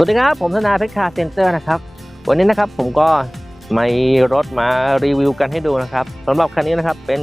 สวัสดีครับ ผมธนาเพชรคาร์เซ็นเตอร์นะครับ วันนี้นะครับผมก็มีรถมารีวิวกันให้ดูนะครับสำหรับคันนี้นะครับเป็น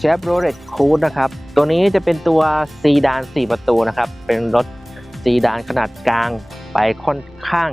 Chevrolet Cruze นะครับ ตัวนี้จะเป็นตัวซีดาน 4 ประตูนะครับ เป็นรถซีดานขนาดกลางไปค่อนข้าง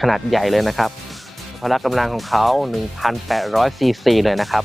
ขนาดใหญ่เลยนะครับพละกำลังของเขา 1,800ซีซีเลยนะครับ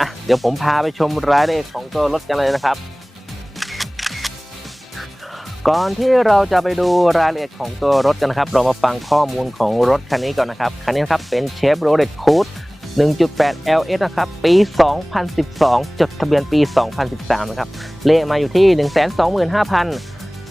อะเดี๋ยวผมพาไปชมรายละเอียดของตัวรถกันเลยนะครับ ก่อนที่เราจะไปดูรายละเอียดของตัวรถกันนะครับ เรามาฟังข้อมูลของรถคันนี้ก่อนนะครับ คันนี้ครับเป็น Chevrolet Cruze 1.8 LS นะครับ ปี 2012 จดทะเบียนปี 2013 นะครับ เลขมาอยู่ที่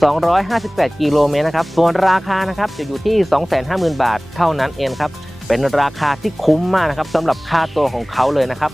125,258 กิโลเมตรนะครับ ส่วนราคานะครับจะอยู่ที่ 250,000 บาทเท่านั้นเองครับ เป็นราคาที่คุ้มมากนะครับสำหรับค่าตัวของเขาเลยนะครับ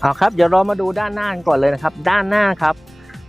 เอาครับ เดี๋ยวเรามาดูด้านหน้ากันก่อนเลยนะครับ ด้านหน้าครับ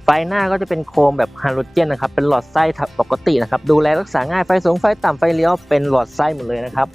ไฟหน้าก็จะเป็นโครมแบบฮาโลเจนนะครับ เป็นหลอดไส้ปกตินะครับ ดูแลรักษาง่าย ไฟสูง ไฟต่ำ ไฟเลี้ยว เป็นหลอดไส้หมดเลยนะครับ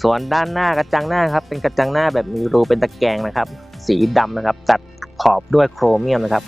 ส่วนด้านหน้ากระจังหน้าครับ เป็นกระจังหน้าแบบมีรูเป็นตะแกรงนะครับ สีดำนะครับ จัดขอบด้วยโครเมียมนะครับ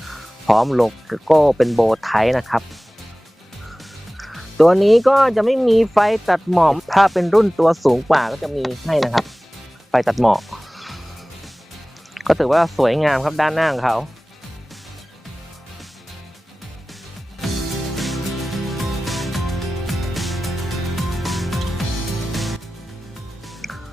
พร้อมโลโก้เป็นโบไทนะครับ ตัวนี้ก็จะไม่มีไฟตัดหมอก ถ้าเป็นรุ่นตัวสูงกว่าก็จะมีให้นะครับ ไฟตัดหมอก ก็ถือว่าสวยงามครับด้านหน้าของเขา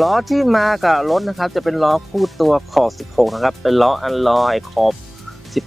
ล้อที่มากับรถนะครับ จะเป็นล้อคู่ตัวขอบ 16 นะครับ เป็นล้ออันลอยขอบ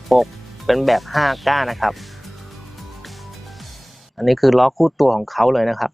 16 เป็นแบบ 5 ก้านนะครับ อันนี้คือล้อคู่ตัวของเขาเลยนะครับ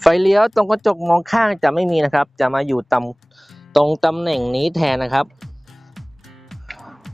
ไฟเลี้ยวตรงกระจกมองข้างจะไม่มีนะครับ จะมาอยู่ตำตรงตำแหน่งนี้แทนนะครับ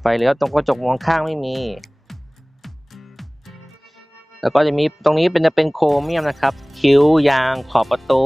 ไฟเลี้ยวตรงกระจกมองข้างไม่มี แล้วก็จะมีตรงนี้เป็นจะเป็นโครเมียมนะครับ คิ้วยางขอบประตู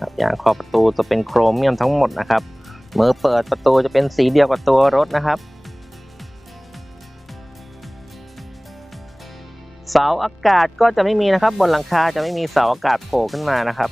ครับยางขอบประตูจะเป็นโครเมียมทั้งหมดนะครับมือเปิดประตูจะเป็นสีเดียวกับตัวรถนะครับ เสาอากาศก็จะไม่มีนะครับ บนหลังคาจะไม่มีเสาอากาศโผล่ขึ้นมานะครับ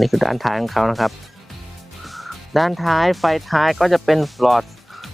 นี่คือด้านท้ายของเขานะครับ ด้านท้ายไฟท้ายก็จะเป็นหลอด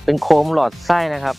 เป็นโคมหลอดไส้นะครับ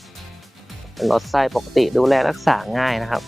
เป็นหลอดไส้ปกติดูแลรักษาง่ายนะครับ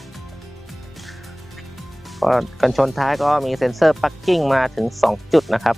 ก็กันชนท้ายก็มีเซ็นเซอร์ปักกิ้งมาถึง 2 จุดนะครับ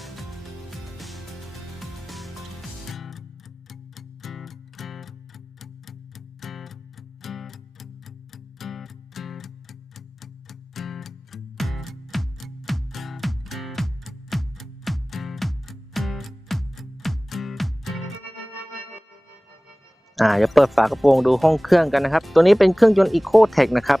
อ่าจะเปิดฝากระโปรงดูห้องเครื่องกันนะครับ ตัวนี้เป็นเครื่องยนต์ EcoTech นะครับ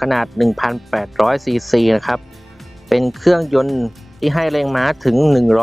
ขนาด 1,800ซีซีนะครับ เป็นเครื่องยนต์ที่ให้แรงม้าถึง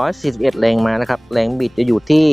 141 แรงม้านะครับ แรงบิดจะอยู่ที่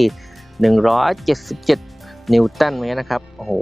177 นิวตันเมตรนะครับ โอ้โห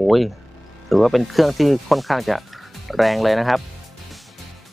ถือว่าเป็นเครื่องที่ค่อนข้างจะแรงเลยนะครับ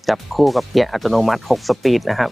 จับคู่กับเกียร์อัตโนมัติ 6 สปีดนะครับ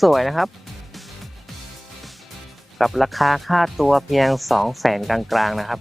สวยๆนะครับ กับราคาค่าตัวเพียง 2 0 0แสนกลางๆนะครับ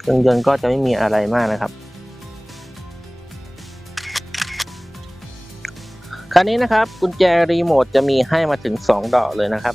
เครื่องยนต์ก็จะไม่มีอะไรมากนะครับ คันนี้นะครับกุญแจรีโมทจะมีให้มาถึง 2 ดอกเลยนะครับ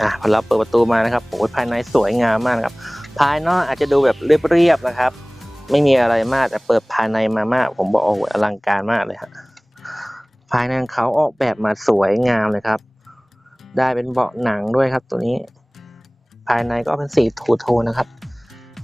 อะพอเราเปิดประตูมานะครับโอ้ภายในสวยงามมากครับ ภายนอกอาจจะดูแบบเรียบๆนะครับ ไม่มีอะไรมากแต่เปิดภายในมามาก ผมบอกโอ้อลังการมากเลยฮะ ภายในเขาออกแบบมาสวยงามเลยครับ ได้เป็นเบาะหนังด้วยครับ ตัวนี้ ภายในก็เป็นสีทูโทนนะครับ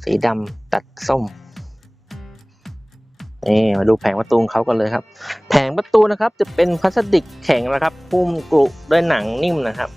สีดำตัดส้มนี่มาดูแผงประตูเขากันเลยครับ แผงประตูนะครับ จะเป็นพลาสติกแข็งนะครับหุ้มกรุด้วยหนังนิ่มนะครับ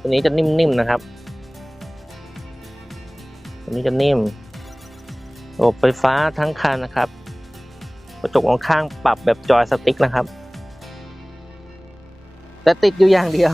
ตัวนี้จะนิ่มๆนะครับ ตัวนี้จะนิ่มระบบไฟฟ้าทั้งคันนะครับ กระจกมองข้างปรับแบบจอยสติ๊กนะครับ แต่ติดอยู่อย่างเดียว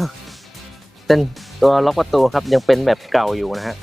เป็นตัวล็อกประตูครับยังเป็นแบบเก่าอยู่นะฮะ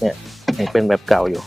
เนี่ยยังเป็นแบบเก่าอยู่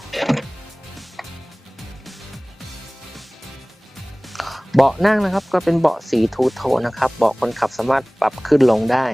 เบาะนั่งนะครับ ก็เป็นเบาะสีทูโทนนะครับ เบาะคนขับสามารถปรับขึ้นลงได้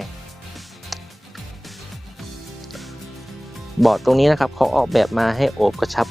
เบาะตรงนี้นะครับเขาออกแบบมาให้โอบกระชับ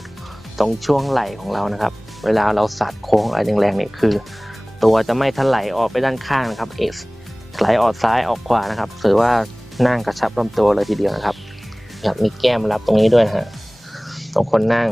ตรงช่วงไหล่ของเรานะครับ เวลาเราสัดโค้งอะไรแรงๆเนี่ยคือ ตัวจะไม่ถลายออกไปด้านข้างนะครับเอ็กซ์ ไหลออกซ้ายออกขวานะครับถือว่านั่งกระชับลำตัวเลยทีเดียวนะครับครับมีแก้มรับตรงนี้ด้วยนะฮะตรงคนนั่ง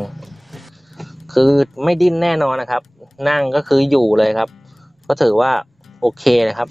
คือไม่ดิ้นแน่นอนนะครับ นั่งก็คืออยู่เลยครับ ก็ถือว่าโอเคนะครับ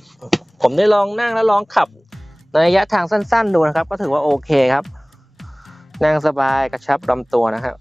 ผมได้ลองนั่งแล้วลองขับในระยะทางสั้น ๆ ดูนะครับ ก็ถือว่าโอเคครับ นั่งสบายกระชับลำตัวนะครับ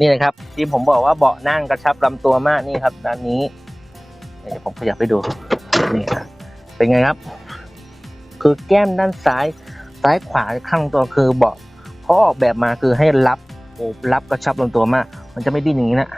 นี่นะครับที่ผมบอกว่าเบาะนั่งกระชับลำตัวมากนี่ครับด้านนี้ เดี๋ยวผมขยับไปดูนี่ครับเป็นไงครับ คือแก้มด้านซ้ายซ้ายขวาข้างตัวคือเบาะเขาออกแบบมาคือให้รับโอบรับกระชับลำตัวมาก มันจะไม่ดิ้นอย่างนี้นะ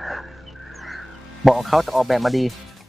เบาะเขาจะออกแบบมาดี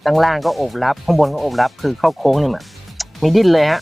ด้านล่างก็โอบรับข้างบนก็โอบรับคือเข้าโค้งนี่แบบมีดิ้นเลยฮะ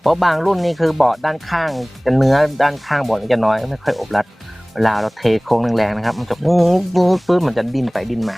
เพราะบางรุ่นนี่คือเบาะด้านข้างจะเนื้อด้านข้างเบาะมันจะน้อยไม่ค่อยอบรัดเวลาเราเทโค้งแรงๆนะครับ มันจะปื๊ดปื๊ดปื๊ดมันจะดิ้นไปดิ้นมา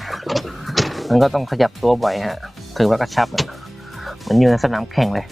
มันก็ต้องขยับตัวบ่อยฮะ ถือว่ากระชับเหมือนอยู่ในสนามแข่งเลย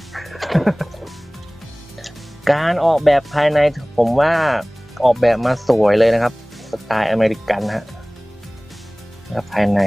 การออกแบบภายในผมว่าออกแบบมาสวยเลยนะครับ สไตล์อเมริกันนะฮะแล้วภายใน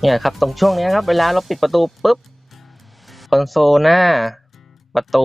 เนี่ยครับ ตรงช่วงนี้ครับ เวลาเราปิดประตูปุ๊บคอนโซลหน้า ประตู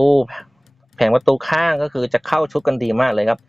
แผงประตูข้างก็คือจะเข้าชุดกันดีมากเลยครับ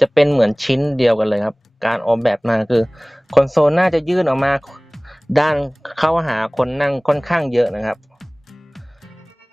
จะเป็นเหมือนชิ้นเดียวกันเลยครับ การออกแบบมาคือคอนโซลน้าจะยื่นออกมาด้านเข้าหาคนนั่งค่อนข้างเยอะนะครับ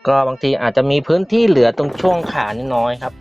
ก็บางทีอาจจะมีพื้นที่เหลือตรงช่วงขานิดน้อยครับ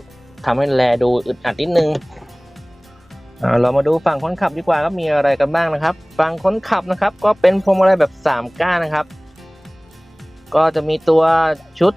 ทำให้แลดูอึดอัดนิดนึงอ่าเรามาดูฝั่งคนขับดีกว่าครับมีอะไรกันบ้างนะครับ ฝั่งคนขับนะครับ ก็เป็นพวงมาลัยแบบสามก้านนะครับ ก็จะมีตัวชุด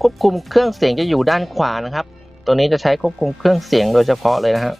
ควบคุมเครื่องเสียงจะอยู่ด้านขวานะครับ ตัวนี้จะใช้ควบคุมเครื่องเสียงโดยเฉพาะเลยนะฮะ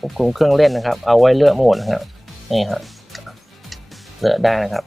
ควบคุมเครื่องเล่นนะครับ เอาไว้เลือกโหมดนะครับนี่ครับเลือกได้นะครับ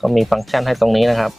ก็มีฟังก์ชันให้ตรงนี้นะครับ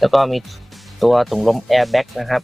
แล้วก็มีตัวถุงลมแอร์แบ็กนะครับ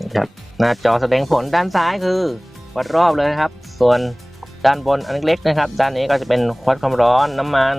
นี่ครับหน้าจอแสดงผลด้านซ้ายคือวัดรอบเลยนะครับ ส่วนด้านบนอันเล็กๆนะครับ ด้านนี้ก็จะเป็นวัดความร้อนน้ำมัน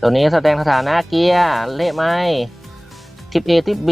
ตัวนี้แสดงสถานะเกียร์เละไหม ทิป A ทิป B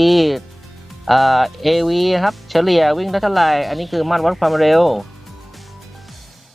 เอ่อ AV ครับเฉลี่ยวิ่งได้เท่าไหร่อันนี้คือมาตรวัดความเร็ว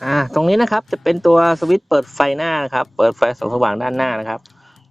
อ่าตรงนี้นะครับจะเป็นตัวสวิตช์เปิดไฟหน้านะครับ เปิดไฟส่องสว่างด้านหน้านะครับ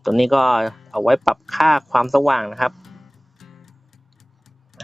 ตัวนี้ก็เอาไว้ปรับค่าความสว่างนะครับ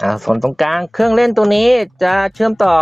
อ่าส่วนตรงกลางเครื่องเล่นตัวนี้จะเชื่อมต่อ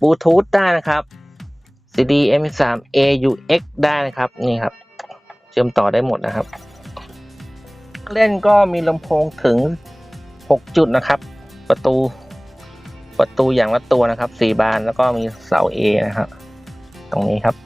บลูทูธได้นะครับ CD M3 AUX ได้นะครับนี่ครับ เชื่อมต่อได้หมดนะครับ เล่นก็มีลำโพงถึง 6 จุดนะครับ ประตู ประตูอย่างละตัวนะครับ4บานแล้วก็มีเสา A นะครับ ตรงนี้ครับ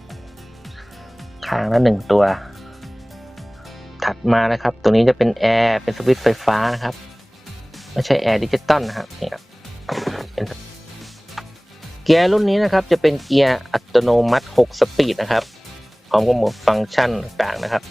ข้างละหนึ่งตัว ถัดมานะครับ ตัวนี้จะเป็นแอร์เป็นสวิตช์ไฟฟ้านะครับ ไม่ใช่แอร์ดิจิตอลนะครับนี่ครับเป็นเกียร์รุ่นนี้นะครับ จะเป็นเกียร์อัตโนมัติ 6 สปีดนะครับพร้อมกับโหมดฟังก์ชันต่างๆนะครับ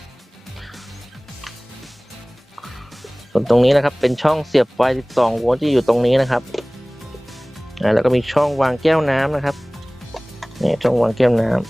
ส่วนตรงนี้นะครับเป็นช่องเสียบไฟ 12 โวลต์ที่อยู่ตรงนี้นะครับแล้วก็มีช่องวางแก้วน้ำนะครับนี่ช่องวางแก้วน้ำ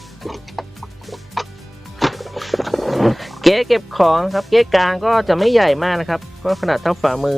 เก๊เก็บของครับ เก๊กลางก็จะไม่ใหญ่มากนะครับ ก็ขนาดเท่าฝ่ามือ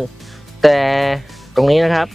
แต่ตรงนี้นะครับ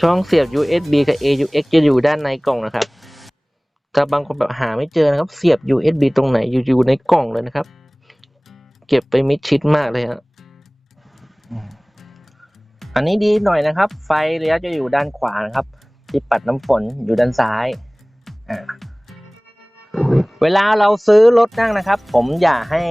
ช่องเสียบ USB กับ AUX จะอยู่ด้านในกล่องนะครับถ้าบางคนแบบหาไม่เจอนะครับ เสียบ USB ตรงไหนอยู่อยู่ในกล่องเลยนะครับ เก็บไปมิดชิดมากเลยฮะ อันนี้ดีหน่อยนะครับ ไฟเลี้ยวจะอยู่ด้านขวานะครับ ที่ปัดน้ำฝนอยู่ด้านซ้ายเวลาเราซื้อรถนั่งนะครับ ผมอยากให้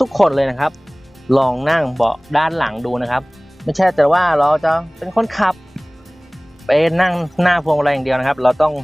ทุกๆคนเลยนะครับ ลองนั่งเบาะด้านหลังดูนะครับ ไม่ใช่แต่ว่าเราจะเป็นคนขับไปนั่งหน้าพวงมาลัยอย่างเดียวนะครับ เราต้อง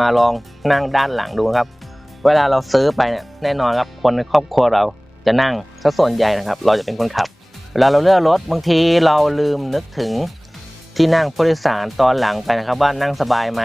มาลองนั่งด้านหลังดูครับ เวลาเราซื้อไปเนี่ยแน่นอนครับคนในครอบครัวเราจะนั่งซะส่วนใหญ่นะครับ เราจะเป็นคนขับ วลาเราเลือกรถบางทีเราลืมนึกถึงที่นั่งผู้โดยสารตอนหลังไปนะครับว่านั่งสบายไหม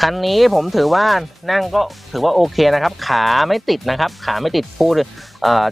คันนี้ผมถือว่านั่งก็ถือว่าโอเคนะครับ ขาไม่ติดนะครับ ขาไม่ติดผู้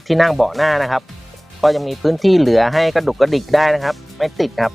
ที่นั่งเบาะหน้านะครับ ก็ยังมีพื้นที่เหลือให้กระดุกกระดิกได้นะครับ ไม่ติดครับ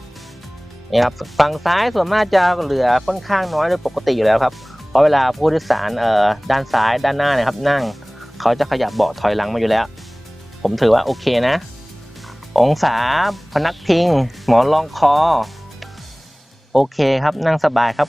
นี่ครับฝั่งซ้ายส่วนมากจะเหลือค่อนข้างน้อยโดยปกติอยู่แล้วครับเพราะเวลาผู้โดยสารด้านซ้ายด้านหน้านะครับ นั่งเขาจะขยับเบาะถอยหลังมาอยู่แล้ว ผมถือว่าโอเคนะ องศาพนักพิง หมอนรองคอ โอเคครับนั่งสบายครับ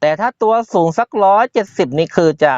แต่ถ้าตัวสูงสักร้อยเจ็ดสิบนี่คือจะ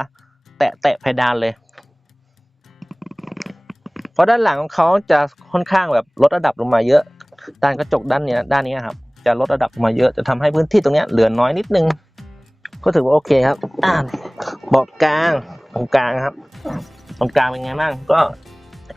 แตะแตะเพดานเลย เพราะด้านหลังของเขาจะค่อนข้างแบบลดระดับลงมาเยอะ ด้านกระจกด้านเนี้ยด้านนี้ครับ จะลดระดับมาเยอะจะทำให้พื้นที่ตรงเนี้ยเหลือน้อยนิดนึง ก็ถือว่าโอเคครับอ่าเบาะกลางตรงกลางครับตรงกลางเป็นไงบ้างก็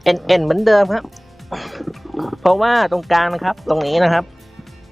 เอ็นเอ็นเหมือนเดิมครับ เพราะว่าตรงกลางนะครับ ตรงนี้นะครับ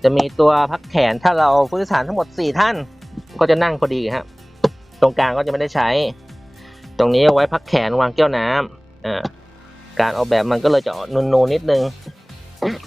จะมีตัวพักแขนถ้าเราผู้โดยสารทั้งหมดสี่ท่าน ก็จะนั่งพอดีครับตรงกลางก็จะไม่ได้ใช้ ตรงนี้เอาไว้พักแขนวางแก้วน้ำอ่าการออกแบบมันก็เลยจะนูนๆนิดนึง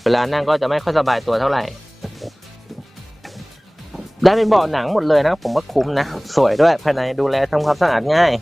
เวลานั่งก็จะไม่ค่อยสบายตัวเท่าไหร่ ได้เป็นเบาะหนังหมดเลยนะผมว่าคุ้มนะ สวยด้วยภายในดูแลทำความสะอาดง่าย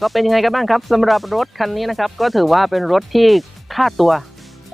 ก็เป็นยังไงกันบ้างครับสำหรับรถคันนี้นะครับ ก็ถือว่าเป็นรถที่ ค่าตัว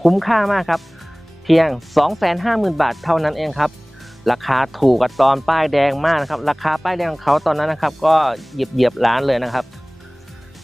คุ้มค่ามากครับ เพียง 250,000 บาทเท่านั้นเองครับ ราคาถูกกว่าตอนป้ายแดงมากนะครับ ราคาป้ายแดงของเขาตอนนั้นนะครับ ก็เหยียบเหยียบล้านเลยนะครับ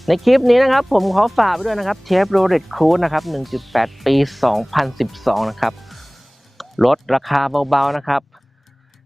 ในคลิปนี้นะครับ ผมขอฝากไว้ด้วยนะครับเชฟโรเลตครูนะครับ 1.8 ปี 2012 นะครับรถราคาเบาๆนะครับ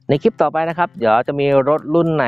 ในคลิปต่อไปนะครับ เดี๋ยวจะมีรถรุ่นไหน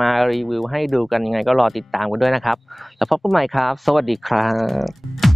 มารีวิวให้ดูกันยังไงก็รอติดตามกันด้วยนะครับ แล้วพบกันใหม่ครับ สวัสดีครับ